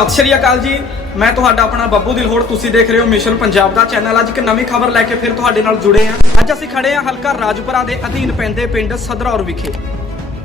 ਸਤਿ ਸ਼੍ਰੀ ਅਕਾਲ ਜੀ। ਮੈਂ ਤੁਹਾਡਾ ਆਪਣਾ ਬੱਬੂ ਦਿਲਹੋੜ। ਤੁਸੀਂ ਦੇਖ ਰਹੇ ਹੋ ਮਿਸ਼ਨ ਪੰਜਾਬ ਦਾ ਚੈਨਲ। ਅੱਜ ਇੱਕ ਨਵੀਂ ਖਬਰ ਲੈ ਕੇ ਫਿਰ ਤੁਹਾਡੇ ਨਾਲ ਜੁੜੇ ਹਾਂ। ਅੱਜ ਅਸੀਂ ਖੜੇ ਹਾਂ ਹਲਕਾ ਰਾਜਪੁਰਾ ਦੇ ਅਧੀਨ ਪੈਂਦੇ ਪਿੰਡ ਸਦਰੌਰ ਵਿਖੇ।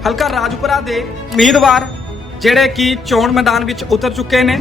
ਹਲਕਾ ਰਾਜਪੁਰਾ ਦੇ ਉਮੀਦਵਾਰ ਜਿਹੜੇ ਕਿ ਚੋਣ ਮੈਦਾਨ ਵਿੱਚ ਉਤਰ ਚੁੱਕੇ ਨੇ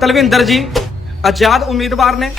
ਤਲਵਿੰਦਰ ਜੀ, ਆਜ਼ਾਦ ਉਮੀਦਵਾਰ ਨੇ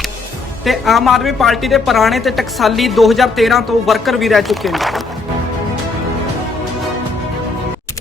ਤੇ ਆਮ ਆਦਮੀ ਪਾਰਟੀ ਦੇ ਪੁਰਾਣੇ ਤੇ ਟਕਸਾਲੀ 2013 ਤੋਂ ਵਰਕਰ ਵੀ ਰਹਿ ਚੁੱਕੇ ਨੇ।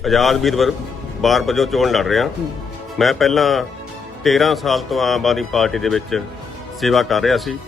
ਆਜ਼ਾਦ ਵੀਰਵਰ ਬਾਰ ਵਜੋਂ ਚੋਣ ਲੜ ਰਿਹਾ। ਮੈਂ ਪਹਿਲਾਂ 13 ਸਾਲ ਤੋਂ ਆਮ ਆਦਮੀ ਪਾਰਟੀ ਦੇ ਵਿੱਚ ਸੇਵਾ ਕਰ ਰਿਹਾ ਸੀ।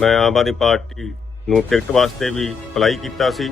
ਮੈਂ ਆਮ ਆਦਮੀ ਪਾਰਟੀ ਨੂੰ ਟਿਕਟ ਵਾਸਤੇ ਵੀ ਅਪਲਾਈ ਕੀਤਾ ਸੀ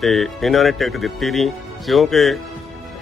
ਤੇ ਇਹਨਾਂ ਨੇ ਟਿਕਟ ਦਿੱਤੀ ਨਹੀਂ, ਕਿਉਂਕਿ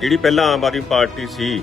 ਜਿਹੜੀ ਪਹਿਲਾਂ ਆਮ ਆਦਮੀ ਪਾਰਟੀ ਸੀ,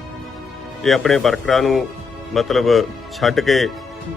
ਇਹ ਆਪਣੇ ਵਰਕਰਾਂ ਨੂੰ ਮਤਲਬ ਛੱਡ ਕੇ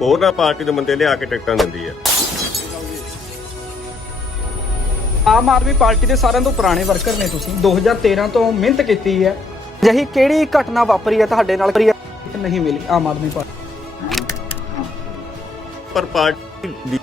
ਹੋਰਨਾਂ ਪਾਰਟੀ ਦੇ ਬੰਦੇ ਲਿਆ ਕੇ ਟਿਕਟਾਂ ਦਿੰਦੀ ਹੈ। ਆਮ ਆਦਮੀ ਪਾਰਟੀ ਦੇ ਸਾਰਿਆਂ ਤੋਂ ਪੁਰਾਣੇ ਵਰਕਰ ਨੇ ਤੁਸੀਂ। 2013 ਤੋਂ ਮਿਹਨਤ ਕੀਤੀ ਹੈ। ਜਹੀ ਕਿਹੜੀ ਘਟਨਾ ਵਾਪਰੀ ਹੈ ਤੁਹਾਡੇ ਨਾਲ? ਨਹੀਂ ਮਿਲੀ ਆਮ ਆਦਮੀ ਪਾਰਟੀ। ਪਰ ਪਾਰਟੀ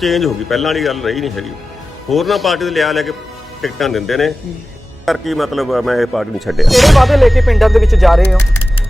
ਚੇਂਜ ਹੋ ਗਈ ਪਹਿਲਾਂ ਵਾਲੀ ਗੱਲ ਰਹੀ ਨਹੀਂ ਹੈਗੀ। ਹੋਰਨਾਂ ਪਾਰਟੀ ਦੇ ਲਿਆ ਲੈ ਕੇ ਟਿਕਟਾਂ ਦਿੰਦੇ ਨੇ। ਕਰਕੇ ਮਤਲਬ ਮੈਂ ਇਹ ਪਾਰਟੀ ਨਹੀਂ ਛੱਡਿਆ। ਕਿਹੜੇ ਵਾਅਦੇ ਲੈ ਕੇ ਪਿੰਡਾਂ ਦੇ ਵਿੱਚ ਜਾ ਰਹੇ ਹੋ?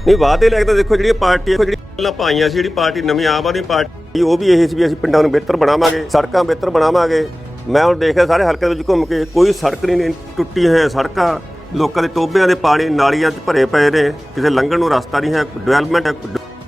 ਨਹੀਂ ਵਾਅਦੇ ਲੈ ਕੇ ਤਾਂ ਦੇਖੋ ਜਿਹੜੀ ਪਾਰਟੀ ਜਿਹੜੀ ਪਹਿਲਾਂ ਪਾਈਆਂ ਸੀ ਜਿਹੜੀ ਪਾਰਟੀ ਨਵੀਂ ਆਮ ਆਦਮੀ ਪਾਰਟੀ ਉਹ ਵੀ ਇਹ ਸੀ ਵੀ ਅਸੀਂ ਪਿੰਡਾਂ ਨੂੰ ਬਿਹਤਰ ਬਣਾਵਾਂਗੇ ਸੜਕਾਂ ਬਿਹਤਰ ਬਣਾਵਾਂਗੇ। ਮੈਂ ਹੁਣ ਦੇਖਿਆ ਸਾਰੇ ਹਲਕੇ ਵਿੱਚ ਘੁੰਮ ਕੇ ਕੋਈ ਸੜਕ ਨਹੀਂ ਟੁੱਟੀ ਹੈ ਸੜਕਾਂ। ਲੋਕਾਂ ਦੇ ਟੋਬਿਆਂ ਦੇ ਪਾਣੀ ਨਾਲੀਆਂ 'ਚ ਭਰੇ ਪਏ ਨੇ, ਕਿਸੇ ਲੰਘਣ ਨੂੰ ਰਸਤਾ ਨਹੀਂ ਹੈ ਡਿਵੈਲਪਮੈਂਟ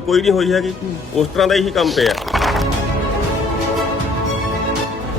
ਕੋਈ ਨਹੀਂ ਹੋਈ ਹੈਗੀ, ਉਸ ਤਰ੍ਹਾਂ ਦਾ ਹੀ ਕੰਮ ਪਿਆ।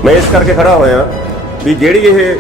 ਮੈਂ ਇਸ ਕਰਕੇ ਖੜਾ ਹੋਇਆ ਵੀ ਜਿਹੜੀ ਇਹ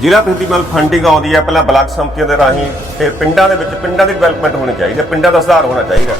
ਜ਼ਿਲ੍ਹਾ ਪ੍ਰੀਤੀਮਲ ਫੰਡਿੰਗ ਆਉਂਦੀ ਹੈ, ਪਹਿਲਾਂ ਬਲਾਕ ਸੰਮਤੀਆਂ ਦੇ ਰਾਹੀਂ, ਫਿਰ ਪਿੰਡਾਂ ਦੇ ਵਿੱਚ, ਪਿੰਡਾਂ ਦੀ ਡਿਵੈਲਪਮੈਂਟ ਹੋਣੀ ਚਾਹੀਦੀ ਹੈ, ਪਿੰਡਾਂ ਦਾ ਸੁਧਾਰ ਹੋਣਾ ਚਾਹੀਦਾ।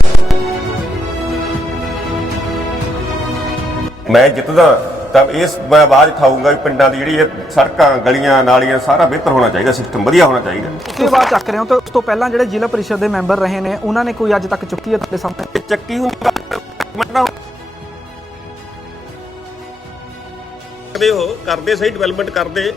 ਮੈਂ ਜਿੱਤਦਾ ਤਾਂ ਇਸ ਮੈਂ ਆਵਾਜ਼ ਉਠਾਊਂਗਾ ਵੀ ਪਿੰਡਾਂ ਦੀ ਜਿਹੜੀ ਇਹ ਸੜਕਾਂ ਗਲੀਆਂ ਨਾਲੀਆਂ ਸਾਰਾ ਬਿਹਤਰ ਹੋਣਾ ਚਾਹੀਦਾ ਸਿਸਟਮ ਵਧੀਆ ਹੋਣਾ ਚਾਹੀਦਾ। ਤੁਸੀਂ ਆਵਾਜ਼ ਚੱਕ ਰਹੇ ਹੋ ਤੇ ਉਸ ਤੋਂ ਪਹਿਲਾਂ ਜਿਹੜੇ ਜ਼ਿਲ੍ਹਾ ਪਰਿਸ਼ਦ ਦੇ ਮੈਂਬਰ ਰਹੇ ਨੇ ਉਹਨਾਂ ਨੇ ਕੋਈ ਅੱਜ ਤੱਕ ਚੁੱਕੀ ਹੈ ਤੁਹਾਡੇ ਸਾਹਮਣੇ? ਚੱਕੀ ਹੁੰਦਾ ਮਤਲਬ ਕਰਦੇ ਹੋ ਕਰਦੇ ਸਹੀ ਡਿਵੈਲਪਮੈਂਟ ਕਰਦੇ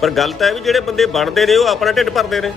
ਪਰ ਗੱਲ ਤਾਂ ਇਹ ਵੀ ਜਿਹੜੇ ਬੰਦੇ ਬਣਦੇ ਨੇ ਉਹ ਆਪਣਾ ਢਿੱਡ ਭਰਦੇ ਨੇ।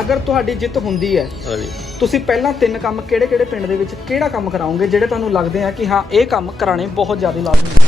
ਅਗਰ ਤੁਹਾਡੀ ਜਿੱਤ ਹੁੰਦੀ ਹੈ ਹਾਂਜੀ। ਤੁਸੀਂ ਪਹਿਲਾਂ ਤਿੰਨ ਕੰਮ ਕਿਹੜੇ ਕਿਹੜੇ ਪਿੰਡ ਦੇ ਵਿੱਚ ਕਿਹੜਾ ਕੰਮ ਕਰਾਓਗੇ ਜਿਹੜੇ ਤੁਹਾਨੂੰ ਲੱਗਦੇ ਆ ਕਿ ਹਾਂ ਇਹ ਕੰਮ ਕਰਾਣੇ ਬਹੁਤ ਜ਼ਿਆਦਾ ਲਾਜ਼ਮੀ ਹੈ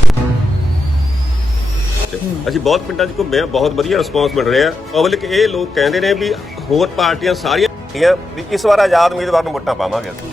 ਅਸੀਂ ਬਹੁਤ ਪਿੰਡਾਂ 'ਚ ਘੁੰਮੇ ਆ ਬਹੁਤ ਵਧੀਆ ਰਿਸਪੌਂਸ ਮਿਲ ਰਿਹਾ। ਪਬਲਿਕ ਇਹ ਲੋਕ ਕਹਿੰਦੇ ਨੇ ਵੀ ਹੋਰ ਪਾਰਟੀਆਂ ਸਾਰੀਆਂ ਹੈਗੀਆਂ, ਵੀ ਇਸ ਵਾਰ ਆਜ਼ਾਦ ਉਮੀਦਵਾਰ ਨੂੰ ਵੋਟਾਂ ਪਾਵਾਂਗੇ ਅਸੀਂ।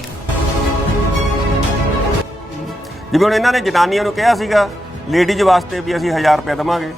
ਜਿਵੇਂ ਹੁਣ ਇਹਨਾਂ ਨੇ ਜਨਾਨੀਆਂ ਨੂੰ ਕਿਹਾ ਸੀਗਾ ਲੇਡੀਜ਼ ਵਾਸਤੇ ਵੀ ਅਸੀਂ 1000 ਰੁਪਏ ਦੇਵਾਂਗੇ।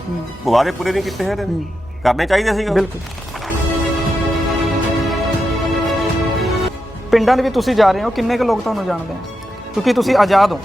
ਵਾਅਦੇ ਪੂਰੇ ਨਹੀਂ ਕੀਤੇ ਹੈਗੇ ਕਰਨੇ ਚਾਹੀਦੇ ਸੀਗਾ। ਬਿਲਕੁਲ। ਪਿੰਡਾਂ ਦੇ ਵੀ ਤੁਸੀਂ ਜਾ ਰਹੇ ਹੋ ਕਿੰਨੇ ਕੁ ਲੋਕ ਤੁਹਾਨੂੰ ਜਾਣਦੇ ਆ? ਕਿਉਂਕਿ ਤੁਸੀਂ ਆਜ਼ਾਦ ਹੋ।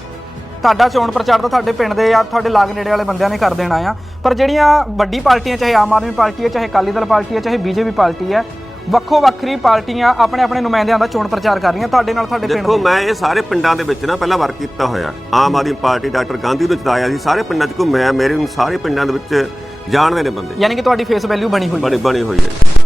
ਤੁਹਾਡਾ ਚੋਣ ਪ੍ਰਚਾਰ ਤਾਂ ਤੁਹਾਡੇ ਪਿੰਡ ਦੇ ਜਾਂ ਤੁਹਾਡੇ ਲਾਗ ਨੇੜੇ ਵਾਲੇ ਬੰਦਿਆਂ ਨੇ ਕਰ ਦੇਣਾ ਆ। ਪਰ ਜਿਹੜੀਆਂ ਵੱਡੀ ਪਾਰਟੀਆਂ ਚਾਹੇ ਆਮ ਆਦਮੀ ਪਾਰਟੀ ਹੈ ਚਾਹੇ ਅਕਾਲੀ ਦਲ ਪਾਰਟੀ ਹੈ ਚਾਹੇ ਬੀਜੇਪੀ ਪਾਰਟੀ ਹੈ ਵੱਖੋ ਵੱਖਰੀ ਪਾਰਟੀਆਂ ਆਪਣੇ ਆਪਣੇ ਨੁਮਾਇੰਦਿਆਂ ਦਾ ਚੋਣ ਪ੍ਰਚਾਰ ਕਰ ਰਹੀਆਂ ਤੁਹਾਡੇ ਨਾਲ ਤੁਹਾਡੇ ਪਿੰਡ ਦੇਖੋ ਦੇ। ਮੈਂ ਇਹ ਸਾਰੇ ਪਿੰਡਾਂ ਦੇ ਵਿੱਚ ਨਾ ਪਹਿਲਾਂ ਵਰਕ ਕੀਤਾ ਹੋਇਆ। ਆਮ ਆਦਮੀ ਪਾਰਟੀ ਡਾਕਟਰ ਗਾਂਧੀ ਨੂੰ ਜਿਤਾਇਆ ਸੀ। ਸਾਰੇ ਪਿੰਡਾਂ 'ਚ ਘੁੰਮਿਆ। ਮੇਰੇ ਨੂੰ ਸਾਰੇ ਪਿੰਡਾਂ ਦੇ ਵਿੱਚ ਜਾਣਦੇ ਨੇ ਬੰਦੇ। ਯਾਨੀ ਕਿ ਤੁਹਾਡੀ ਫੇਸ ਵੈਲਿਊ ਬਣੀ ਹੋਈ ਹੈ। ਬਣੀ ਬਣੀ ਹੋਈ ਹੈ।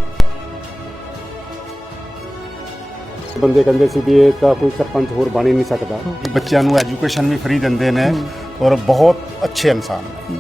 ਬੰਦੇ ਕਹਿੰਦੇ ਸੀ ਵੀ ਇਹ ਤਾਂ ਕੋਈ ਸਰਪੰਚ ਹੋਰ ਬਣ ਹੀ ਨਹੀਂ ਸਕਦਾ। ਬੱਚਿਆਂ ਨੂੰ ਐਜੂਕੇਸ਼ਨ ਵੀ ਫ੍ਰੀ ਦਿੰਦੇ ਨੇ ਔਰ ਬਹੁਤ ਅੱਛੇ ਇਨਸਾਨ ਨੇ।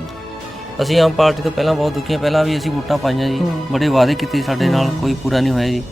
ਅਸੀਂ ਆਮ ਪਾਰਟੀ ਤੋਂ ਪਹਿਲਾਂ ਬਹੁਤ ਦੁਖੀਆਂ ਪਹਿਲਾਂ ਵੀ ਅਸੀਂ ਵੋਟਾਂ ਪਾਈਆਂ ਜੀ। ਬੜੇ ਵਾਅਦੇ ਕੀਤੇ ਸਾਡੇ ਨਾਲ ਕੋਈ ਪੂਰਾ ਨਹੀਂ ਹੋਇਆ ਜੀ।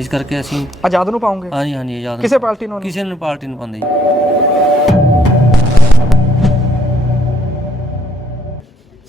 ਇਸ ਕਰਕੇ ਅਸੀਂ ਆਜ਼ਾਦ ਨੂੰ ਪਾਉਂਗੇ? ਹਾਂਜੀ ਹਾਂਜੀ ਆਜ਼ਾਦ ਕਿਸੇ ਪਾਰਟੀ ਨੂੰ ਨਹੀਂ? ਕਿਸੇ ਨੂੰ ਪਾਰਟੀ ਨੂੰ ਪਾਉਂਦੇ ਜੀ।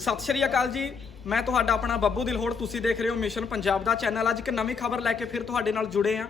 ਸਤਿ ਸ਼੍ਰੀ ਅਕਾਲ ਜੀ। ਮੈਂ ਤੁਹਾਡਾ ਆਪਣਾ ਬੱਬੂ ਦਿਲਹੋੜ। ਤੁਸੀਂ ਦੇਖ ਰਹੇ ਹੋ ਮਿਸ਼ਨ ਪੰਜਾਬ ਦਾ ਚੈਨਲ। ਅੱਜ ਇੱਕ ਨਵੀਂ ਖਬਰ ਲੈ ਕੇ ਫਿਰ ਤੁਹਾਡੇ ਨਾਲ ਜੁੜੇ ਹਾਂ।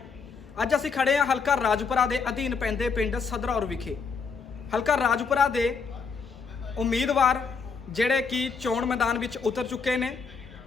ਅੱਜ ਅਸੀਂ ਖੜੇ ਹਾਂ ਹਲਕਾ ਰਾਜਪੁਰਾ ਦੇ ਅਧੀਨ ਪੈਂਦੇ ਪਿੰਡ ਸਦਰੌਰ ਵਿਖੇ। ਹਲਕਾ ਰਾਜਪੁਰਾ ਦੇ ਉਮੀਦਵਾਰ ਜਿਹੜੇ ਕਿ ਚੋਣ ਮੈਦਾਨ ਵਿੱਚ ਉਤਰ ਚੁੱਕੇ ਨੇ,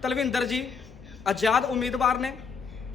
ਤਲਵਿੰਦਰ ਜੀ ਆਜ਼ਾਦ ਉਮੀਦਵਾਰ ਨੇ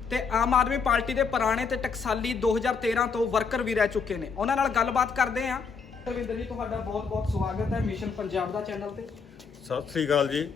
ਤੇ ਆਮ ਆਦਮੀ ਪਾਰਟੀ ਦੇ ਪੁਰਾਣੇ ਤੇ ਟਕਸਾਲੀ 2013 ਤੋਂ ਵਰਕਰ ਵੀ ਰਹਿ ਚੁੱਕੇ ਨੇ। ਉਹਨਾਂ ਨਾਲ ਗੱਲਬਾਤ ਕਰਦੇ ਹਾਂ। ਤਲਵਿੰਦਰ ਜੀ, ਤੁਹਾਡਾ ਬਹੁਤ-ਬਹੁਤ ਸਵਾਗਤ ਹੈ ਮਿਸ਼ਨ ਪੰਜਾਬ ਦਾ ਚੈਨਲ ਤੇ। ਸਤਿ ਸ੍ਰੀ ਅਕਾਲ ਜੀ।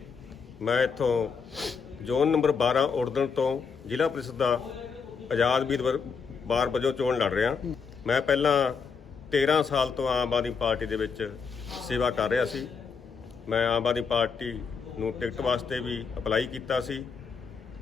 ਮੈਂ ਇੱਥੋਂ ਜ਼ੋਨ ਨੰਬਰ 12 ਉੜਦਣ ਤੋਂ ਜ਼ਿਲ੍ਹਾ ਪ੍ਰੀਸ਼ਦ ਦਾ ਆਜ਼ਾਦ ਵੀਰਵਰ ਬਾਰ ਵਜੋਂ ਚੋਣ ਲੜ ਰਿਹਾ। ਮੈਂ ਪਹਿਲਾਂ 13 ਸਾਲ ਤੋਂ ਆਮ ਆਦਮੀ ਪਾਰਟੀ ਦੇ ਵਿੱਚ ਸੇਵਾ ਕਰ ਰਿਹਾ ਸੀ। ਮੈਂ ਆਮ ਆਦਮੀ ਪਾਰਟੀ ਨੂੰ ਟਿਕਟ ਵਾਸਤੇ ਵੀ ਅਪਲਾਈ ਕੀਤਾ ਸੀ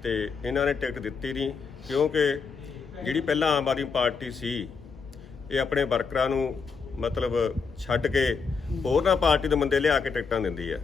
ਤੇ ਇਹਨਾਂ ਨੇ ਟਿਕਟ ਦਿੱਤੀ ਨਹੀਂ, ਕਿਉਂਕਿ ਜਿਹੜੀ ਪਹਿਲਾਂ ਆਮ ਆਦਮੀ ਪਾਰਟੀ ਸੀ, ਇਹ ਆਪਣੇ ਵਰਕਰਾਂ ਨੂੰ ਮਤਲਬ ਛੱਡ ਕੇ ਹੋਰਨਾਂ ਪਾਰਟੀ ਦੇ ਬੰਦੇ ਲਿਆ ਕੇ ਟਿਕਟਾਂ ਦਿੰਦੀ ਹੈ।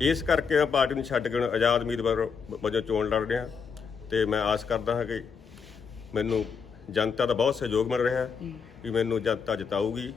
ਇਸ ਕਰਕੇ ਮੈਂ ਪਾਰਟੀ ਨੂੰ ਛੱਡ ਕੇ ਹੁਣ ਆਜ਼ਾਦ ਉਮੀਦਵਾਰ ਵਜੋਂ ਚੋਣ ਲੜ ਰਿਹਾ। ਤੇ ਮੈਂ ਆਸ ਕਰਦਾ ਹਾਂ ਕਿ ਮੈਨੂੰ ਜਨਤਾ ਦਾ ਬਹੁਤ ਸਹਿਯੋਗ ਮਿਲ ਰਿਹਾ ਹੈ ਵੀ ਮੈਨੂੰ ਜਨਤਾ ਜਿਤਾਊਗੀ।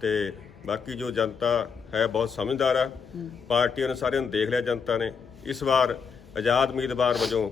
ਤੇ ਬਾਕੀ ਜੋ ਜਨਤਾ ਹੈ ਬਹੁਤ ਸਮਝਦਾਰ ਆ। ਪਾਰਟੀਆਂ ਨੇ ਸਾਰਿਆਂ ਨੂੰ ਦੇਖ ਲਿਆ ਜਨਤਾ ਨੇ। ਇਸ ਵਾਰ ਆਜ਼ਾਦ ਉਮੀਦਵਾਰ ਵਜੋਂ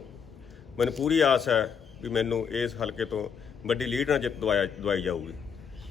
ਮੈਨੂੰ ਪੂਰੀ ਆਸ ਹੈ ਵੀ ਮੈਨੂੰ ਇਸ ਹਲਕੇ ਤੋਂ ਵੱਡੀ ਲੀਡ ਨਾਲ ਜਿੱਤ ਦਵਾਇਆ ਦਵਾਈ ਜਾਊਗੀ।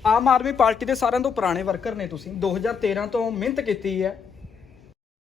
ਆਮ ਆਦਮੀ ਪਾਰਟੀ ਦੇ ਸਾਰਿਆਂ ਤੋਂ ਪੁਰਾਣੇ ਵਰਕਰ ਨੇ ਤੁਸੀਂ। 2013 ਤੋਂ ਮਿਹਨਤ ਕੀਤੀ ਹੈ।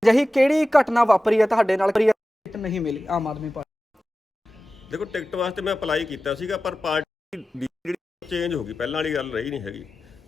ਅਜਿਹੀ ਕਿਹੜੀ ਘਟਨਾ ਵਾਪਰੀ ਹੈ ਤੁਹਾਡੇ ਨਾਲ? ਨਹੀਂ ਮਿਲੀ ਆਮ ਆਦਮੀ ਪਾਰਟੀ ਦੇਖੋ ਟਿਕਟ ਵਾਸਤੇ ਮੈਂ ਅਪਲਾਈ ਕੀਤਾ ਸੀਗਾ ਪਰ ਪਾਰਟੀ ਦੀ ਜਿਹੜੀ ਚੇਂਜ ਹੋ ਗਈ ਪਹਿਲਾਂ ਵਾਲੀ ਗੱਲ ਰਹੀ ਨਹੀਂ ਹੈਗੀ।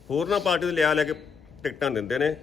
ਹੋਰ ਨਾ ਪਾਰਟੀ ਦੇ ਲਿਆ ਲੈ ਕੇ ਟਿਕਟਾਂ ਦਿੰਦੇ ਨੇ।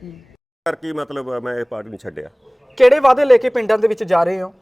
ਕਰਕੇ ਮਤਲਬ ਮੈਂ ਇਹ ਪਾਰਟੀ ਨਹੀਂ ਛੱਡਿਆ। ਕਿਹੜੇ ਵਾਅਦੇ ਲੈ ਕੇ ਪਿੰਡਾਂ ਦੇ ਵਿੱਚ ਜਾ ਰਹੇ ਹੋ?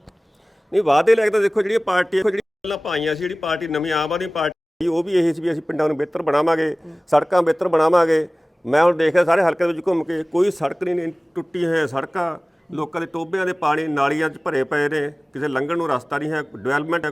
ਨਹੀਂ ਵਾਅਦੇ ਲੈ ਕੇ ਤਾਂ ਦੇਖੋ ਜਿਹੜੀ ਪਾਰਟੀ ਜਿਹੜੀ ਪਹਿਲਾਂ ਪਾਈਆਂ ਸੀ ਜਿਹੜੀ ਪਾਰਟੀ ਨਵੀਂ ਆਮ ਆਦਮੀ ਪਾਰਟੀ ਉਹ ਵੀ ਇਹੀ ਸੀ ਵੀ ਅਸੀਂ ਪਿੰਡਾਂ ਨੂੰ ਬਿਹਤਰ ਬਣਾਵਾਂਗੇ ਸੜਕਾਂ ਬਿਹਤਰ ਬਣਾਵਾਂਗੇ। ਮੈਂ ਹੁਣ ਦੇਖਿਆ ਸਾਰੇ ਹਲਕੇ ਦੇ ਵਿੱਚ ਘੁੰਮ ਕੇ ਕੋਈ ਸੜਕ ਨਹੀਂ ਨਹੀਂ ਟੁੱਟੀ ਹੈ ਸੜਕਾਂ। ਲੋਕਾਂ ਦੇ ਟੋਬਿਆਂ ਦੇ ਪਾਣੀ ਨਾਲੀਆਂ 'ਚ ਭਰੇ ਪਏ ਨੇ ਕਿਸੇ ਲੰਘਣ ਨੂੰ ਰਸਤਾ ਨਹੀਂ ਹੈ ਡਿਵੈਲਪਮੈਂਟ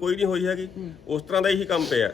ਕੋਈ ਨਹੀਂ ਹੋਈ ਹੈਗੀ। ਉਸ ਤਰ੍ਹਾਂ ਦਾ ਹੀ ਕੰਮ ਪਿਆ।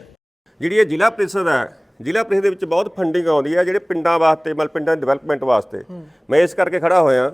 ਜਿਹੜੀ ਇਹ ਜ਼ਿਲ੍ਹਾ ਪ੍ਰੀਸ਼ਦ ਹੈ ਜ਼ਿਲ੍ਹਾ ਪ੍ਰੀਸ਼ਦ ਦੇ ਵਿੱਚ ਬਹੁਤ ਫੰਡਿੰਗ ਆਉਂਦੀ ਹੈ ਜਿਹੜੇ ਪਿੰਡਾਂ ਵਾਸਤੇ ਮਤਲਬ ਪਿੰਡਾਂ ਦੇ ਡਿਵੈਲਪਮੈਂਟ ਵਾਸਤੇ। ਮੈਂ ਇਸ ਕਰਕੇ ਖੜਾ ਹੋਇਆ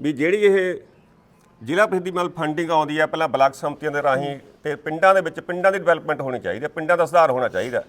ਵੀ ਜਿਹੜੀ ਇਹ ਜ਼ਿਲ੍ਹਾ ਪ੍ਰੀਸ਼ਦ ਦੀ ਮਤਲਬ ਫੰਡਿੰਗ ਆਉਂਦੀ ਹੈ ਪਹਿਲਾਂ ਬਲਾਕ ਸੰਮਤੀਆਂ ਦੇ ਰਾਹੀਂ ਤੇ ਪਿੰਡਾਂ ਦੇ ਵਿੱਚ ਪਿੰਡਾਂ ਦੀ ਡਿਵੈਲਪਮੈਂਟ ਹੋਣੀ ਚਾਹੀਦੀ ਹੈ ਪਿੰਡਾਂ ਦਾ ਸੁਧਾਰ ਹੋਣਾ ਚਾਹੀਦਾ।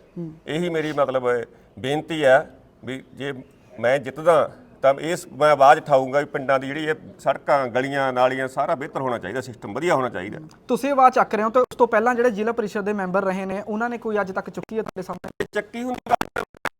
ਇਹੀ ਮੇਰੀ ਮਤਲਬ ਬੇਨਤੀ ਹੈ ਵੀ ਜੇ ਮੈਂ ਜਿੱਤਦਾ ਤਾਂ ਇਸ ਮੈਂ ਆਵਾਜ਼ ਉਠਾਊਂਗਾ ਵੀ ਪਿੰਡਾਂ ਦੀ ਜਿਹੜੀ ਇਹ ਸੜਕਾਂ ਗਲੀਆਂ ਨਾਲੀਆਂ ਸਾਰਾ ਬਿਹਤਰ ਹੋਣਾ ਚਾਹੀਦਾ ਸਿਸਟਮ ਵਧੀਆ ਹੋਣਾ ਚਾਹੀਦਾ। ਤੁਸੀਂ ਆਵਾਜ਼ ਚੱਕ ਰਹੇ ਹੋ ਤਾਂ ਉਸ ਤੋਂ ਪਹਿਲਾਂ ਜਿਹੜੇ ਜ਼ਿਲ੍ਹਾ ਪਰਿਸ਼ਦ ਦੇ ਮੈਂਬਰ ਰਹੇ ਨੇ ਉਹਨਾਂ ਨੇ ਕੋਈ ਅੱਜ ਤੱਕ ਚੁੱਕੀ ਹੈ ਤੁਹਾਡੇ ਸਾਹਮਣੇ? ਚੱਕੀ ਹੁੰਦੀ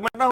ਮੰਨਣਾ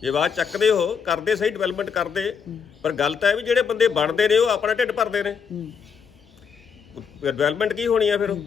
ਜੇ ਆਵਾਜ਼ ਚੱਕਦੇ ਹੋ ਕਰਦੇ ਸਹੀ ਡਿਵੈਲਪਮੈਂਟ ਕਰਦੇ ਪਰ ਗੱਲ ਤਾਂ ਇਹ ਵੀ ਜਿਹੜੇ ਬੰਦੇ ਬਣਦੇ ਨੇ ਉਹ ਆਪਣਾ ਢਿੱਡ ਭਰਦੇ ਨੇ। ਡਿਵੈਲਪਮੈਂਟ ਕੀ ਹੋਣੀ ਆ ਫਿਰ ਉਹ?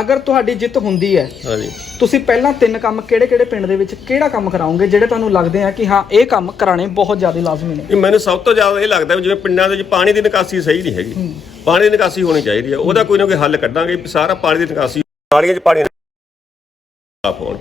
ਅਗਰ ਤੁਹਾਡੀ ਜਿੱਤ ਹੁੰਦੀ ਹੈ ਹਾਂਜੀ। ਤੁਸੀਂ ਪਹਿਲਾਂ ਤਿੰਨ ਕੰਮ ਕਿਹੜੇ-ਕਿਹੜੇ ਪਿੰਡ ਦੇ ਵਿੱਚ ਕਿਹੜਾ ਕੰਮ ਕਰਾਓਗੇ ਜਿਹੜੇ ਤੁਹਾਨੂੰ ਲੱਗਦੇ ਆ ਕਿ ਹਾਂ ਇਹ ਕੰਮ ਕਰਾਣੇ ਬਹੁਤ ਜ਼ਿਆਦਾ ਲਾਜ਼ਮੀ ਨੇ? ਇਹ ਮੈਨੂੰ ਸਭ ਤੋਂ ਜ਼ਿਆਦਾ ਇਹ ਲੱਗਦਾ ਵੀ ਜਿਵੇਂ ਪਿੰਡਾਂ ਦੇ ਵਿੱਚ ਪਾਣੀ ਦੀ ਨਿਕਾਸੀ ਸਹੀ ਨਹੀਂ ਹੈਗੀ। ਪਾਣੀ ਦੀ ਨਿਕਾਸੀ ਹੋਣੀ ਚਾਹੀਦੀ ਹੈ। ਉਹਦਾ ਕੋਈ ਨਾ ਕੋਈ ਹੱਲ ਕੱਢਾਂਗੇ ਵੀ ਸਾਰਾ ਪਾਣੀ ਦੀ ਨਿਕਾਸੀ ਨਾਲੀਆਂ 'ਚ ਪਾਣੀ ਸਾਫ਼ ਹੋਣ।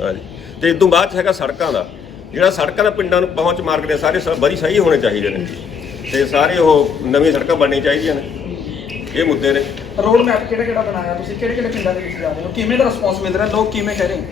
ਹਾਂਜੀ। ਤੇ ਇਸ ਤੋਂ ਬਾਅਦ ਹੈਗਾ ਸੜਕਾਂ ਦਾ। ਜਿਹੜਾ ਸੜਕਾਂ ਦਾ ਪਿੰਡਾਂ ਨੂੰ ਪਹੁੰਚ ਮਾਰਗ ਨੇ ਸਾਰੇ ਬੜੀ ਸਹੀ ਹੋਣੇ ਚਾਹੀਦੇ ਨੇ। ਤੇ ਸਾਰੇ ਉਹ ਨਵੀਆਂ ਸੜਕਾਂ ਬਣਨੀਆਂ ਚਾਹੀਦੀਆਂ ਨੇ। ਇਹ ਮੁੱਦੇ ਨੇ। ਰੋਡ ਮੈਪ ਕਿਹੜਾ-ਕਿਹੜਾ ਬਣਾਇਆ ਤੁਸੀਂ? ਕਿਹੜੇ-ਕਿਹੜੇ ਪਿੰਡਾਂ ਦੇ ਵਿੱਚ ਜਾ ਰਹੇ ਹੋ? ਕਿਵੇਂ ਦਾ ਰਿਸਪੌਂਸ ਮਿਲ ਰਿਹਾ? ਲੋਕ ਕਿਵੇਂ ਕਹਿ ਰਹੇ ਨੇ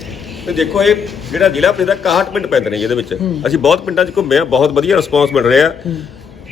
ਤੇ ਦੇਖੋ ਇਹ ਜਿਹੜਾ ਜ਼ਿਲ੍ਹਾ ਪ੍ਰੀਸ਼ਦ ਦਾ 61 ਪਿੰਡ ਪੈਂਦੇ ਨੇ ਜਿਹਦੇ ਵਿੱਚ। ਅਸੀਂ ਬਹੁਤ ਪਿੰਡਾਂ 'ਚ ਘੁੰਮੇ ਆ ਬਹੁਤ ਵਧੀਆ ਰਿਸਪੌਂਸ ਮਿਲ ਰਿਹਾ।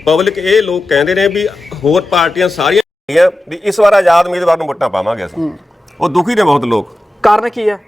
ਪਬਲਿਕ ਇਹ ਲੋਕ ਕਹਿੰਦੇ ਨੇ ਵੀ ਹੋਰ ਪਾਰਟੀਆਂ ਸਾਰੀਆਂ ਵੀ ਇਸ ਵਾਰ ਆਜ਼ਾਦ ਉਮੀਦਵਾਰ ਨੂੰ ਵੋਟਾਂ ਪਾਵਾਂਗੇ ਅਸੀਂ। ਉਹ ਦੁਖੀ ਨੇ ਬਹੁਤ ਲੋਕ। ਕਾਰਨ ਕੀ ਹੈ?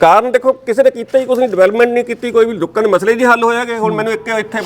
ਕਾਰਨ ਦੇਖੋ ਕਿਸੇ ਨੇ ਕੀਤਾ ਹੀ ਕੁਝ ਨਹੀਂ ਡਿਵੈਲਪਮੈਂਟ ਨਹੀਂ ਕੀਤੀ ਕੋਈ ਵੀ ਲੋਕਾਂ ਦੇ ਮਸਲੇ ਨਹੀਂ ਹੱਲ ਹੋਇਆਗੇ ਹੁਣ ਮੈਨੂੰ ਇੱਕ ਇੱਥੇ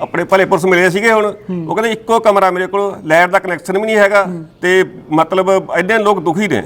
ਆਪਣੇ ਭਲੇ ਪੁਰਸ਼ ਮਿਲੇ ਸੀਗੇ ਹੁਣ। ਉਹ ਕਹਿੰਦੇ ਇੱਕੋ ਕਮਰਾ ਮੇਰੇ ਕੋਲ ਲਾਈਟ ਦਾ ਕਨੈਕਸ਼ਨ ਵੀ ਨਹੀਂ ਹੈਗਾ ਤੇ ਮਤਲਬ ਇੰਨੇ ਲੋਕ ਦੁਖੀ ਨੇ।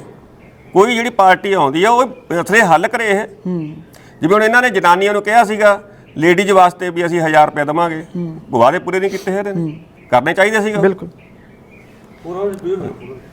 ਕੋਈ ਜਿਹੜੀ ਪਾਰਟੀ ਆਉਂਦੀ ਆ ਉਹ ਮਸਲੇ ਹੱਲ ਕਰੇ ਇਹ। ਜਿਵੇਂ ਹੁਣ ਇਹਨਾਂ ਨੇ ਜਨਾਨੀਆਂ ਨੂੰ ਕਿਹਾ ਸੀਗਾ ਲੇਡੀਜ਼ ਵਾਸਤੇ ਵੀ ਅਸੀਂ 1000 ਰੁਪਏ ਦੇਵਾਂਗੇ। ਵਾਅਦੇ ਪੂਰੇ ਨਹੀਂ ਕੀਤੇ ਹੈਗੇ ਨੇ। ਕਰਨੇ ਚਾਹੀਦੇ ਸੀਗਾ। ਬਿਲਕੁਲ।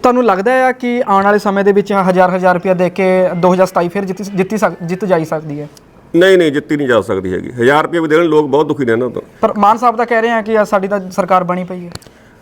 ਤੁਹਾਨੂੰ ਲੱਗਦਾ ਹੈ ਕਿ ਆਉਣ ਵਾਲੇ ਸਮੇਂ ਦੇ ਵਿੱਚ ਹਜ਼ਾਰ ਹਜ਼ਾਰ ਰੁਪਏ ਦੇ ਕੇ 2027 ਫਿਰ ਜਿੱਤੀ ਜਿੱਤੀ ਸਕ- ਜਿੱਤ ਜਾਈ ਸਕਦੀ ਹੈ? ਨਹੀਂ ਨਹੀਂ ਜਿੱਤੀ ਨਹੀਂ ਜਾ ਸਕਦੀ ਹੈਗੀ। 1000 ਰੁਪਏ ਵੀ ਦੇਣ ਲੋਕ ਬਹੁਤ ਦੁਖੀ ਨੇ ਇਹਨਾਂ ਤੋਂ। ਪਰ ਮਾਨ ਸਾਹਿਬ ਤਾਂ ਕਹਿ ਰਹੇ ਆ ਕਿ ਆਹ ਸਾਡੀ ਤਾਂ ਸਰਕਾਰ ਬਣੀ ਪਈ ਹੈ।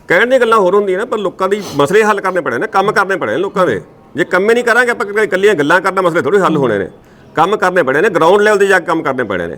ਕਹਿਣ ਦੀਆਂ ਗੱਲਾਂ ਹੋਰ ਹੁੰਦੀਆਂ ਨੇ ਪਰ ਲੋਕਾਂ ਦੀ ਮਸਲੇ ਹੱਲ ਕਰਨੇ ਪੈਣੇ ਨੇ ਕੰਮ ਕਰਨੇ ਪੈਣੇ ਨੇ ਲੋਕਾਂ ਦੇ। ਜੇ ਕੰਮੇ ਨਹੀਂ ਕਰਾਂਗੇ ਆਪਾਂ ਇਕੱਲੀਆਂ ਗੱਲਾਂ ਕਰਨਾ ਮਸਲੇ ਥੋੜੀ ਹੱਲ ਹੋਣੇ ਨੇ। ਕੰਮ ਕਰਨੇ ਪੈਣੇ ਨੇ ਗਰਾਊਂਡ ਲੈਵਲ ਤੇ ਜਾ ਕੇ ਕੰਮ ਕਰਨੇ ਪੈਣੇ ਨੇ।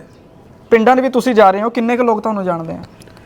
ਪਿੰਡਾਂ ਦੇ ਵੀ ਤੁਸੀਂ ਜਾ ਰਹੇ ਹੋ ਕਿੰਨੇ ਕੁ ਲੋਕ ਤੁਹਾਨੂੰ ਜਾਣਦੇ ਆ?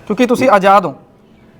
ਕਿਉਂਕਿ ਤੁਸੀਂ ਆਜ਼ਾਦ ਹੋ।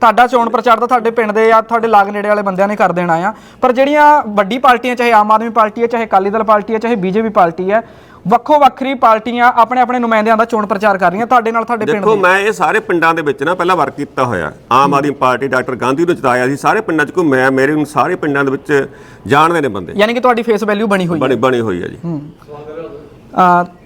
ਤੁਹਾਡਾ ਚੋਣ ਪ੍ਰਚਾਰ ਤਾਂ ਤੁਹਾਡੇ ਪਿੰਡ ਦੇ ਜਾਂ ਤੁਹਾਡੇ ਲਾਗ ਨੇੜੇ ਵਾਲੇ ਬੰਦਿਆਂ ਨੇ ਕਰ ਦੇਣਾ ਆ। ਪਰ ਜਿਹੜੀਆਂ ਵੱਡੀ ਪਾਰਟੀਆਂ ਚਾਹੇ ਆਮ ਆਦਮੀ ਪਾਰਟੀ ਹੈ ਚਾਹੇ ਅਕਾਲੀ ਦਲ ਪਾਰਟੀ ਹੈ ਚਾਹੇ ਬੀਜੇਪੀ ਪਾਰਟੀ ਹੈ ਵੱਖੋ ਵੱਖਰੀ ਪਾਰਟੀਆਂ ਆਪਣੇ ਆਪਣੇ ਨੁਮਾਇੰਦਿਆਂ ਦਾ ਚੋਣ ਪ੍ਰਚਾਰ ਕਰ ਰਹੀਆਂ ਤੁਹਾਡੇ ਨਾਲ ਤੁਹਾਡੇ ਪਿੰਡ ਦੇਖੋ ਦੇ। ਮੈਂ ਇਹ ਸਾਰੇ ਪਿੰਡਾਂ ਦੇ ਵਿੱਚ ਨਾ ਪਹਿਲਾਂ ਵਰਕ ਕੀਤਾ ਹੋਇਆ। ਆਮ ਆਦਮੀ ਪਾਰਟੀ ਡਾਕਟਰ ਗਾਂਧੀ ਨੂੰ ਜਿਤਾਇਆ ਸੀ। ਸਾਰੇ ਪਿੰਡਾਂ 'ਚ ਘੁੰਮਿਆ ਮੇਰੇ ਨੂੰ ਸਾਰੇ ਪਿੰਡਾਂ ਦੇ ਵਿੱਚ ਜਾਣਦੇ ਨੇ ਬੰਦੇ। ਯਾਨੀ ਕਿ ਤੁਹਾਡੀ ਫੇਸ ਵੈਲਿਊ ਬਣੀ ਹੋਈ ਹੈ। ਬਣੀ ਬਣੀ ਹੋਈ ਹੈ ਜੀ।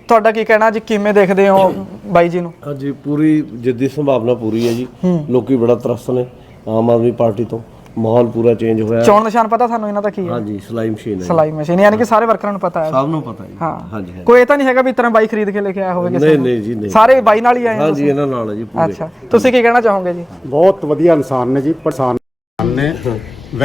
ਤੁਹਾਡਾ ਕੀ ਕਹਿਣਾ ਜੀ? ਕਿਵੇਂ ਦੇਖਦੇ ਹੋ ਬਾਈ ਜੀ ਨੂੰ? ਹਾਂਜੀ ਪੂਰੀ ਜਿੱਦੀ ਸੰਭਾਵਨਾ ਪੂਰੀ ਹੈ ਜੀ। ਲੋਕੀ ਬੜਾ ਤਰਸ ਨੇ ਆਮ ਆਦਮੀ ਪਾਰਟੀ ਤੋਂ। ਮਾਹੌਲ ਪੂਰਾ ਚੇਂਜ ਹੋਇਆ। ਚੋਣ ਨਿਸ਼ਾਨ ਪਤਾ ਤੁਹਾਨੂੰ ਇਹਨਾਂ ਦਾ ਕੀ ਹੈ? ਹਾਂਜੀ ਸਲਾਈ ਮਸ਼ੀਨ ਹੈ ਸਲਾਈ ਮਸ਼ੀਨ ਯਾਨੀ ਕਿ ਸਾਰੇ ਵਰਕਰਾਂ ਨੂੰ ਪਤਾ ਹੈ। ਸਭ ਨੂੰ ਪਤਾ ਜੀ। ਹਾਂ। ਹਾਂਜੀ। ਕੋਈ ਇਹ ਤਾਂ ਨਹੀਂ ਹੈਗਾ ਵੀ ਤਰ੍ਹਾਂ ਬਾਈ ਖਰੀਦ ਕੇ ਲੈ ਕੇ ਆਇਆ ਹੋਵੇ ਕਿਸੇ ਨਹੀਂ ਨੂੰ? ਨਹੀਂ ਜੀ ਨਹੀਂ। ਸਾਰੇ ਬਾਈ ਨਾਲ ਹੀ ਆਏ ਹੋ ਹਾਂਜੀ ਇਹਨਾਂ ਨਾਲ ਹੈ ਜੀ ਪੂਰੇ। ਅੱਛਾ। ਤੁਸੀਂ ਕੀ ਕਹਿਣਾ ਚਾਹੋਗੇ ਜੀ? ਬਹੁਤ ਵਧੀਆ ਇਨਸਾਨ ਨੇ ਜੀ ਪਰਸਾਨ ਨੇ। ਵੈਲ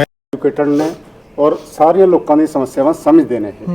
ਐਜੂਕੇਟਡ ਨੇ। ਔਰ ਸਾਰੀਆਂ ਲੋਕਾਂ ਦੀ ਸਮੱਸਿਆਵਾਂ ਸਮਝਦੇ ਨੇ ਇਹ।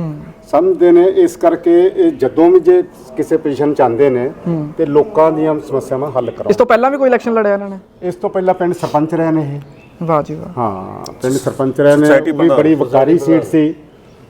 ਸਮਝਦੇ ਨੇ ਇਸ ਕਰਕੇ ਇਹ ਜਦੋਂ ਵੀ ਜੇ ਕਿਸੇ ਪੋਜੀਸ਼ਨ ਚ ਆਉਂਦੇ ਨੇ ਤੇ ਲੋਕਾਂ ਦੀਆਂ ਸਮੱਸਿਆਵਾਂ ਹੱਲ ਇਸ ਕਰਾਓ ਤੋਂ ਪਹਿਲਾਂ ਵੀ ਕੋਈ ਇਲੈਕਸ਼ਨ ਲੜਿਆ ਇਹਨਾਂ ਨੇ? ਇਸ ਤੋਂ ਪਹਿਲਾਂ ਪਿੰਡ ਸਰਪੰਚ ਰਹੇ ਨੇ ਇਹ। ਵਾਹ ਜੀ ਵਾਹ। ਹਾਂ ਪਿੰਡ ਸਰਪੰਚ ਰਹੇ ਨੇ। ਵੀ। ਬੜੀ ਵਕਾਰੀ ਸੀਟ ਸੀ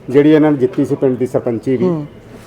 ਜਿਹੜੀ ਇਹਨਾਂ ਨੇ ਜਿੱਤੀ ਸੀ ਪਿੰਡ ਦੀ ਸਰਪੰਚੀ ਵੀ।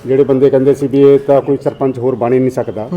ਜਿਹੜੇ ਬੰਦੇ ਕਹਿੰਦੇ ਸੀ ਵੀ ਇਹ ਤਾਂ ਕੋਈ ਸਰਪੰਚ ਹੋਰ ਬਣ ਹੀ ਨਹੀਂ ਸਕਦਾ।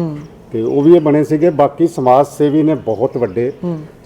ਤੇ ਉਹ ਵੀ ਇਹ ਬਣੇ ਸੀਗੇ। ਬਾਕੀ ਸਮਾਜ ਸੇਵੀ ਨੇ ਬਹੁਤ ਵੱਡੇ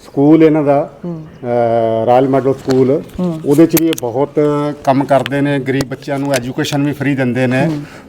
ਸਕੂਲ ਇਹਨਾਂ ਦਾ ਰਾਜ ਮਾਡਲ ਸਕੂਲ। ਉਹਦੇ ਚ ਵੀ ਇਹ ਬਹੁਤ ਕੰਮ ਕਰਦੇ ਨੇ ਗਰੀਬ ਬੱਚਿਆਂ ਨੂੰ ਐਜੂਕੇਸ਼ਨ ਵੀ ਫ੍ਰੀ ਦਿੰਦੇ ਨੇ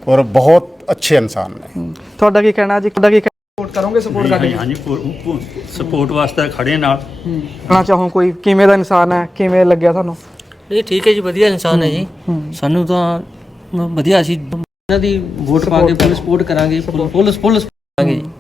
ਔਰ ਬਹੁਤ ਅੱਛੇ ਇਨਸਾਨ ਨੇ। ਤੁਹਾਡਾ ਕੀ ਕਹਿਣਾ ਜੀ? ਤੁਹਾਡਾ ਕੀ ਸਪੋਰਟ ਕਰੋਗੇ ਸਪੋਰਟ ਹਾਂਜੀ ਹਾਂਜੀ ਸਪੋਰਟ ਵਾਸਤੇ ਖੜੇ ਨਾਲ। ਕਰਨਾ ਚਾਹੋ ਕੋਈ ਕਿਵੇਂ ਦਾ ਇਨਸਾਨ ਹੈ? ਕਿਵੇਂ ਲੱਗਿਆ ਤੁਹਾਨੂੰ? ਇਹ ਠੀਕ ਹੈ ਜੀ ਵਧੀਆ ਇਨਸਾਨ ਹੈ ਜੀ। ਸਾਨੂੰ ਤਾਂ ਵਧੀਆ ਅਸੀਂ ਇਹਨਾਂ ਦੀ ਵੋਟ ਪਾ ਕੇ ਫੁੱਲ ਸਪੋਰਟ ਕਰਾਂਗੇ ਫੁੱਲ ਫੁੱਲ ਫੁੱਲ ਕਰਾਂਗੇ ਜੀ।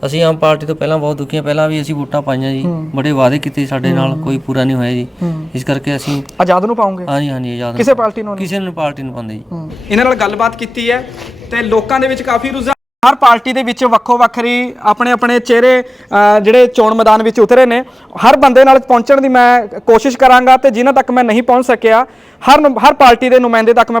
ਅਸੀਂ ਆਮ ਪਾਰਟੀ ਤੋਂ ਪਹਿਲਾਂ ਬਹੁਤ ਦੁਖੀ ਹਾਂ। ਪਹਿਲਾਂ ਵੀ ਅਸੀਂ ਵੋਟਾਂ ਪਾਈਆਂ ਜੀ। ਬੜੇ ਵਾਅਦੇ ਕੀਤੇ ਸਾਡੇ ਨਾਲ। ਕੋਈ ਪੂਰਾ ਨਹੀਂ ਹੋਇਆ ਜੀ। ਇਸ ਕਰਕੇ ਅਸੀਂ ਆਜ਼ਾਦ ਨੂੰ ਪਾਉਂਗੇ? ਹਾਂਜੀ ਹਾਂਜੀ ਆਜ਼ਾਦ ਕਿਸੇ ਪਾਰਟੀ ਨੂੰ ਨਹੀਂ? ਕਿਸੇ ਨੂੰ ਪਾਰਟੀ ਨੂੰ ਪਾਉਂਦੇ ਜੀ। ਇਹਨਾਂ ਨਾਲ ਗੱਲਬਾਤ ਕੀਤੀ ਹੈ ਤੇ ਲੋਕਾਂ ਦੇ ਵਿੱਚ ਕਾਫੀ ਰੁਝਾਨ ਹਰ ਪਾਰਟੀ ਦੇ ਵਿੱਚ ਵੱਖੋ ਵੱਖਰੀ ਆਪਣੇ ਆਪਣੇ ਚਿਹਰੇ ਅਹ, ਜਿਹੜੇ ਚੋਣ ਮੈਦਾਨ ਵਿੱਚ ਉਤਰੇ ਨੇ। ਹਰ ਬੰਦੇ ਨਾਲ ਪਹੁੰਚਣ ਦੀ ਮੈਂ ਕੋਸ਼ਿਸ਼ ਕਰਾਂਗਾ ਤੇ ਜਿਨ੍ਹਾਂ ਤੱਕ ਮੈਂ ਨਹੀਂ ਪਹੁੰਚ ਸਕਿਆ ਹਰ ਨੁ- ਹਰ ਪਾਰਟੀ ਦੇ ਨੁਮਾਇੰਦੇ ਤੱਕ ਮੈਂ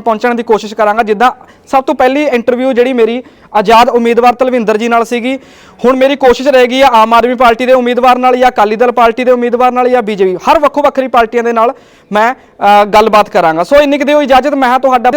ਪਹੁੰਚਣ ਦੀ ਕੋਸ਼ਿਸ਼ ਕਰਾਂਗਾ। ਜਿੱਦਾਂ ਸਭ ਤੋਂ ਪਹਿਲੀ ਇੰਟਰਵਿਊ ਜਿਹੜੀ ਮੇਰੀ ਆਜ਼ਾਦ ਉਮੀਦਵਾਰ ਤਲਵਿੰਦਰ ਜੀ ਨਾਲ ਸੀਗੀ। ਹੁਣ ਮੇਰੀ ਕੋਸ਼ਿਸ਼ ਰਹੇਗੀ ਆ ਆਮ ਆਦਮੀ ਪਾਰਟੀ ਦੇ ਉਮੀਦਵਾਰ ਨਾਲ ਜਾਂ ਅਕਾਲੀ ਦਲ ਪਾਰਟੀ ਦੇ ਉਮੀਦਵਾਰ ਨਾਲ ਜਾਂ ਬੀਜੇਪੀ ਹਰ ਵੱਖੋ ਵੱਖਰੀ ਪਾਰਟੀਆਂ ਦੇ ਨਾਲ ਮੈਂ ਅਹ, ਗੱਲਬਾਤ ਕਰਾਂਗਾ। ਸੋ ਇੰਨੀ ਕੁ ਦਿਓ ਇਜਾਜ਼ਤ ਮੈਂ ਹਾਂ ਤੁਹਾਡਾ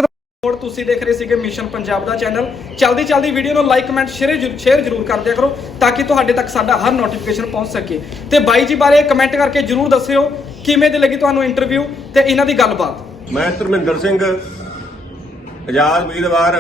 ਹੋਰ ਤੁਸੀਂ ਦੇਖ ਰਹੇ ਸੀਗੇ ਮਿਸ਼ਨ ਪੰਜਾਬ ਦਾ ਚੈਨਲ। ਚਲਦੀ ਚਲਦੀ ਵੀਡੀਓ ਨੂੰ ਲਾਈਕ ਕਮੈਂਟ ਸ਼ੇਅਰ ਸ਼ੇਅਰ ਜ਼ਰੂਰ ਕਰ ਦਿਆ ਕਰੋ ਤਾਂ ਕਿ ਤੁਹਾਡੇ ਤੱਕ ਸਾਡਾ ਹਰ ਨੋਟੀਫਿਕੇਸ਼ਨ ਪਹੁੰਚ ਸਕੇ। ਤੇ ਬਾਈ ਜੀ ਬਾਰੇ ਕਮੈਂਟ ਕਰਕੇ ਜ਼ਰੂਰ ਦੱਸਿਓ ਕਿਵੇਂ ਦੀ ਲੱਗੀ ਤੁਹਾਨੂੰ ਇੰਟਰਵਿਊ ਤੇ ਇਹਨਾਂ ਦੀ ਗੱਲਬਾਤ। ਮੈਂ ਧਰਮਿੰਦਰ ਸਿੰਘ ਆਜ਼ਾਦ ਉਮੀਦਵਾਰ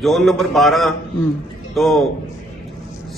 ਜ਼ੋਨ ਨੰਬਰ 12 ਤੋਂ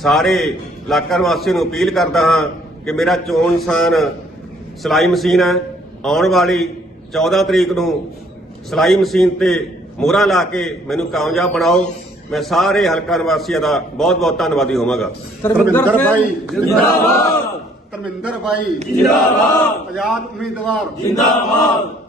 ਸਾਰੇ ਇਲਾਕਾ ਨਿਵਾਸੀਆਂ ਨੂੰ ਅਪੀਲ ਕਰਦਾ ਹਾਂ ਕਿ ਮੇਰਾ ਚੋਣ ਨਿਸ਼ਾਨ ਸਿਲਾਈ ਮਸ਼ੀਨ ਹੈ। ਆਉਣ ਵਾਲੀ 14 ਤਰੀਕ ਨੂੰ ਸਿਲਾਈ ਮਸ਼ੀਨ ਤੇ ਮੋਹਰਾਂ ਲਾ ਕੇ ਮੈਨੂੰ ਕਾਮਯਾਬ ਬਣਾਓ। ਮੈਂ ਸਾਰੇ ਹਲਕਾ ਨਿਵਾਸੀਆਂ ਦਾ ਬਹੁਤ ਬਹੁਤ ਧੰਨਵਾਦੀ ਹੋਵਾਂਗਾ। ਧਰਮਿੰਦਰ ਭਾਈ ਜਿੰਦਾਬਾਦ। ਧਰਮਿੰਦਰ ਭਾਈ ਜਿੰਦਾਬਾਦ। ਆਜ਼ਾਦ ਉਮੀਦਵਾਰ। ਜਿੰਦਾਬਾਦ।